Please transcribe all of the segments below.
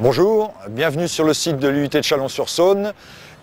Bonjour, bienvenue sur le site de l'UT de Chalon-sur-Saône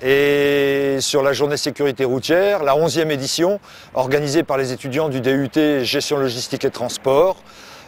et sur la journée sécurité routière, la 11e édition, organisée par les étudiants du DUT Gestion logistique et transport.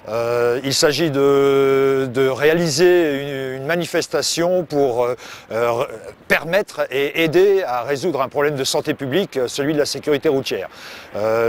Euh, il s'agit de, réaliser une, manifestation pour euh, euh, permettre et aider à résoudre un problème de santé publique, celui de la sécurité routière.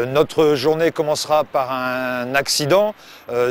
notre journée commencera par un accident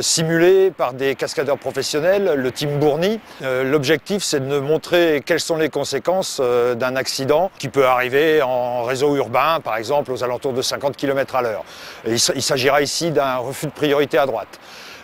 simulé par des cascadeurs professionnels, le team Bourny. L'objectif c'est de montrer quelles sont les conséquences d'un accident qui peut arriver en réseau urbain, par exemple aux alentours de 50 km à l'heure. Il s'agira ici d'un refus de priorité à droite.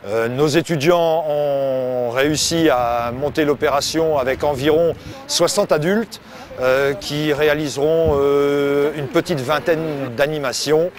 Euh, nos étudiants ont réussi à monter l'opération avec environ 60 adultes euh, qui réaliseront euh, une petite vingtaine d'animations.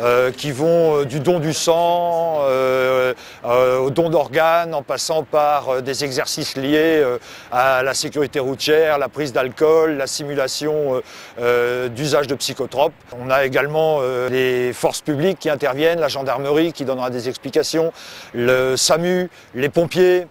Euh, qui vont euh, du don du sang euh, au don d'organes, en passant par des exercices liés à la sécurité routière, la prise d'alcool, la simulation d'usage de psychotropes. On a également les forces publiques qui interviennent, la gendarmerie qui donnera des explications, le SAMU, les pompiers.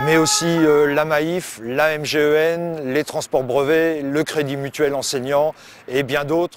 Mais aussi euh, la MAIF, la MGEN, les transports brevets, le crédit mutuel enseignant et bien d'autres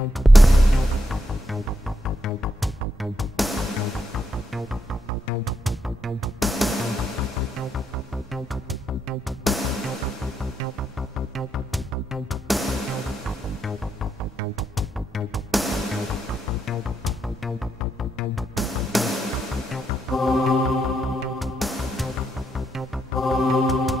Oh.